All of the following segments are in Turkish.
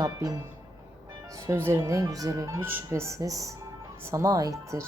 Rabbim, sözlerin en güzeli hiç şüphesiz sana aittir.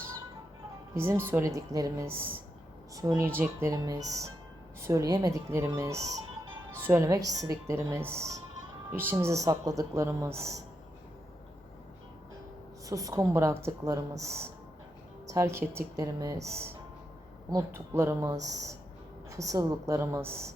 Bizim söylediklerimiz, söyleyeceklerimiz, söyleyemediklerimiz, söylemek istediklerimiz, içimize sakladıklarımız, suskun bıraktıklarımız, terk ettiklerimiz, unuttuklarımız, fısıldıklarımız,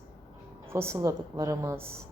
fısıldadıklarımız,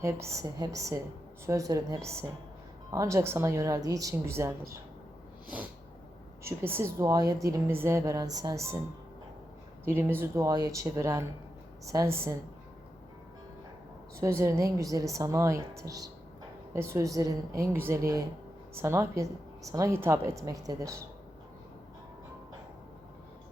hepsi, hepsi, sözlerin hepsi ancak sana yöneldiği için güzeldir. Şüphesiz duaya dilimize veren sensin. Dilimizi duaya çeviren sensin. Sözlerin en güzeli sana aittir. Ve sözlerin en güzeli sana, sana hitap etmektedir.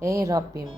Ey Rabbim,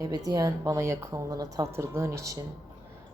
ebediyen bana yakınlığını tattırdığın için,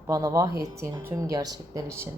bana vahyettiğin tüm gerçekler için,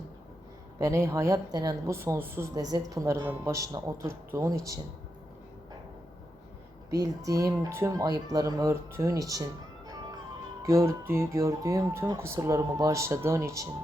beni hayat denen bu sonsuz lezzet pınarının başına oturttuğun için, bildiğim tüm ayıplarımı örttüğün için, gördüğü, gördüğüm tüm kusurlarımı bağışladığın için,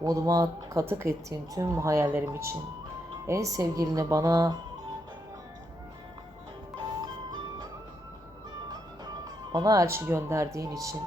umuduma katık ettiğin tüm hayallerim için, en sevgiline bana bana elçi gönderdiğin için,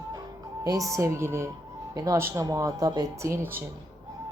ey sevgili, beni aşkına muhatap ettiğin için,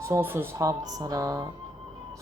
sonsuz hamd sana,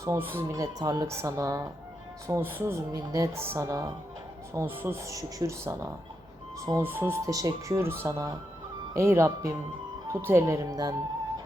sonsuz minnettarlık sana, sonsuz minnet sana, sonsuz şükür sana, sonsuz teşekkür sana. Ey Rabbim, tut ellerimden,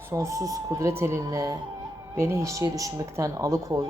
sonsuz kudret elinle, beni hiçliğe düşmekten alıkoy.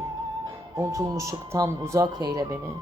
Unutulmuşluktan uzak eyle beni.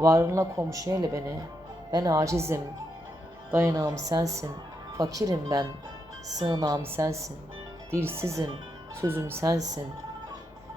Varlığına komşu eyle beni. Ben acizim, Dayanağım sensin, fakirim ben, sığınağım sensin, dilsizim, sözüm sensin.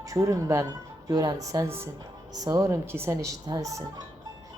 Körüm ben, gören sensin, sağırım ki sen işitensin.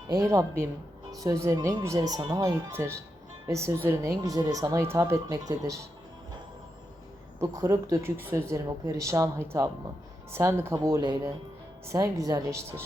Ey Rabbim, sözlerin en güzeli sana aittir ve sözlerin en güzeli sana hitap etmektedir. Bu kırık dökük sözlerin o perişan hitabımı sen kabul eyle, sen güzelleştir.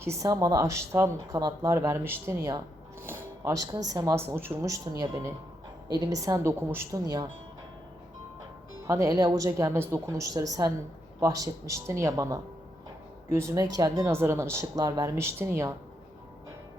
Ki sen bana aşktan kanatlar vermiştin ya, Aşkın semasını uçurmuştun ya beni. Elimi sen dokumuştun ya. Hani ele avuca gelmez dokunuşları sen bahşetmiştin ya bana. Gözüme kendi nazarından ışıklar vermiştin ya.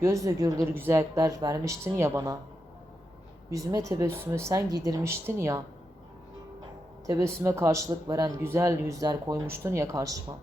Gözle görülür güzellikler vermiştin ya bana. Yüzüme tebessümü sen giydirmiştin ya. Tebessüme karşılık veren güzel yüzler koymuştun ya karşıma.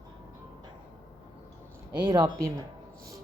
Ey Rabbim,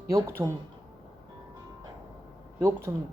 yoktum, Yoktum.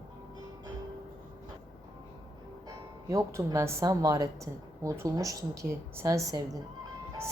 Yoktum ben sen var ettin. Unutulmuştum ki sen sevdin.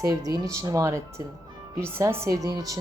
Sevdiğin için var ettin. Bir sen sevdiğin için